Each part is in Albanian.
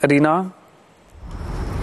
Rina,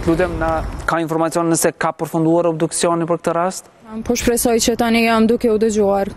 të lutem na ka informacion nëse ka përfunduar obduksioni për këtë rast? Po shpresoj që tani jam duke u dëgjuar.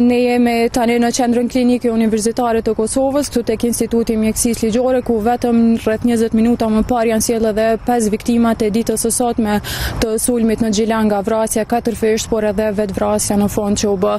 Ne jemi tani në qendrën klinike universitare të Kosovës, këtu tek Instituti i Mjekësisë Ligjore, ku vetëm rreth 20 minuta më parë janë sjellë edhe 5 viktimat e ditës së sotme të sulmit në Gjilan nga vrasja katërfishtë, por edhe vetëvrasja në fund që u bë.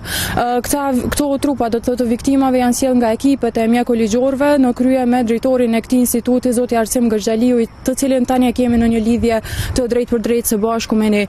Këta, këto trupa do të thotë të viktimave janë sjellë nga ekipet e mjeko-ligjorëve në krye me drejtorin e këtij instituti, zoti Arsim Gërxhaliu, të cilin tani e kemi në një lidhje të drejtpërdrejtë së bashku me ne.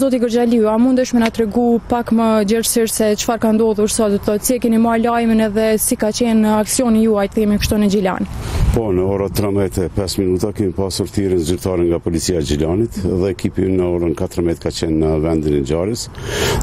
Zoti Gërxhaliu, a mundesh me na tregu pak më gjerësisht se çfarë ka ndodhur sot, do të thotë si e keni marrë lajmin edhe si ka qenë aksioni juaj, themi kështu në Gjilan? Po, në orën 13.05 minuta kemi pasur thirrjen zyrtare nga policia e Gjilanit dhe ekipi ynë në orën 14 ka qenë në vendin e ngjarjes.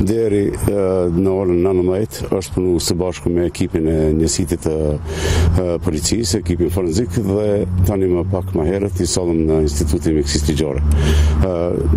Deri në orën 19 është punu së bashku me ekipin e njësitit të policisë, ekipin forenzik dhe tani më pak më herët i sollëm në Institutin e Mjekësisë Ligjore.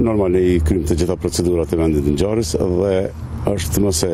Normale i kryem të gjitha procedurat e vendit të ngjarjes dhe është më se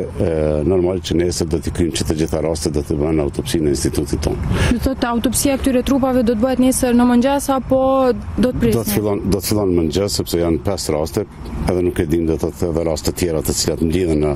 normal që nesër do t'i kryejmë që të gjitha rastet do të bëhen autopsi në institutin tonë. Do të thotë autopsia këtyre trupave do të bëhet nesër në mëngjes, apo do të presë? Do të fillon në mëngjes, sepse janë 5 raste, edhe nuk e dimë do të thotë edhe rastet tjera të cilat mblidhen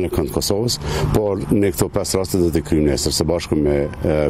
anekënd Kosovës, por ne këto 5 raste do t'i kryejmë nesër, së bashku me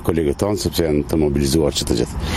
kolegët tanë, sepse janë të mobilizuar që të gjithë.